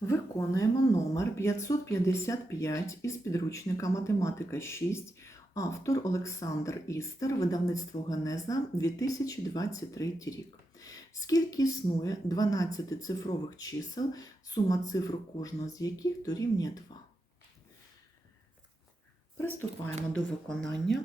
Виконуємо номер 555 із підручника Математика 6, автор Олександр Істер, видавництво Генеза 2023 рік. Скільки існує 12 цифрових чисел, сума цифр кожного з яких дорівнює 2? Приступаємо до виконання.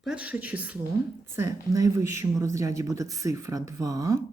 Перше число це в найвищому розряді буде цифра 2,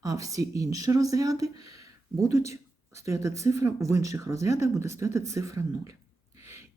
а всі інші розряди будуть стояти цифра, в інших розрядах буде стояти цифра 0.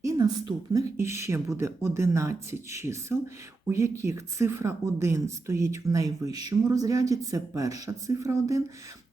І наступних іще буде 11 чисел, у яких цифра 1 стоїть в найвищому розряді, це перша цифра 1,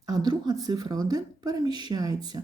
а друга цифра 1 переміщається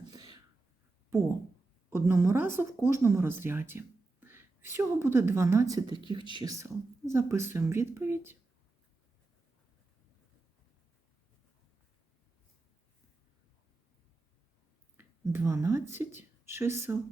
по одному разу в кожному розряді. Всього буде 12 таких чисел. Записуємо відповідь. Дванадцять чисел.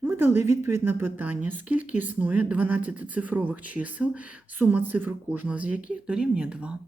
Ми дали відповідь на питання, скільки існує 12-цифрових чисел, сума цифр кожного з яких дорівнює 2.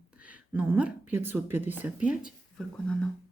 Номер 555 виконано.